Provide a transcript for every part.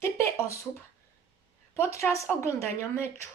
typy osób podczas oglądania meczu.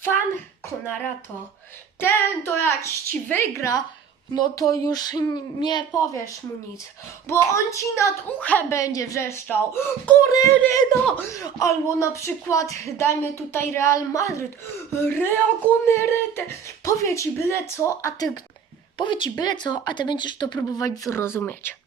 Fan Konara to ten, to jak ci wygra, no to już nie powiesz mu nic, bo on ci nad uchem będzie wrzeszczał. Koryryno! Albo na przykład, dajmy tutaj Real Madryt. Real Konerete! Powie ci byle co, a ty... Powie ci byle co, a ty będziesz to próbować zrozumieć.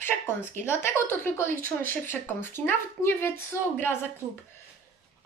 Przekąski, dlatego to tylko liczą się przekąski. Nawet nie wie, co gra za klub.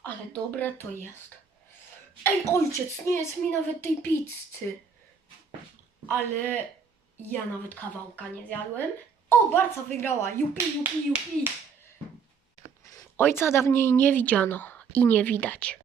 Ale dobre to jest. Ej, ojciec, nie jest mi nawet tej pizzy. Ale ja nawet kawałka nie zjadłem. O, Barca wygrała. Jupi, jupi, jupi. Ojca dawniej nie widziano i nie widać.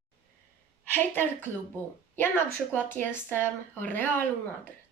Hater klubu. Ja na przykład jestem Realu Madryt.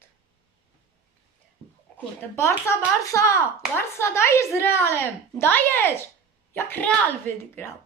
Kurde, Barca, Barca! Barca, dajesz z Realem! Dajesz! Jak Real wygrał.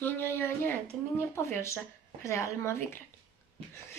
Nie, nie, nie, nie, ty mi nie powiesz, że Real ma wygrać.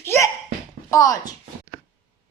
Je! Chodź!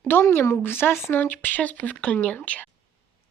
Do mnie mógł zasnąć przez wyklnięcie.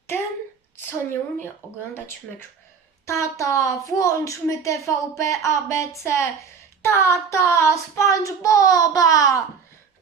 Ten, co nie umie oglądać meczu. Tata, włączmy TVP ABC. Tata, SpongeBoba!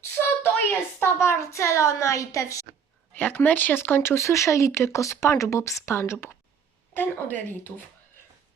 Co to jest ta Barcelona i te wsz- Jak mecz się skończył, słyszeli tylko SpongeBob, SpongeBob. Ten od elitów.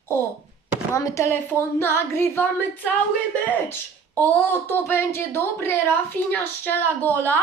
O, mamy telefon, nagrywamy cały mecz. O, to będzie dobre, Rafinha strzela gola.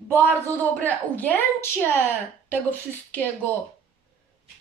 Bardzo dobre ujęcie tego wszystkiego.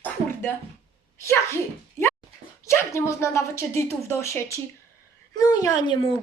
Kurde, jak, jak, jak nie można dawać edytów do sieci? No ja nie mogę.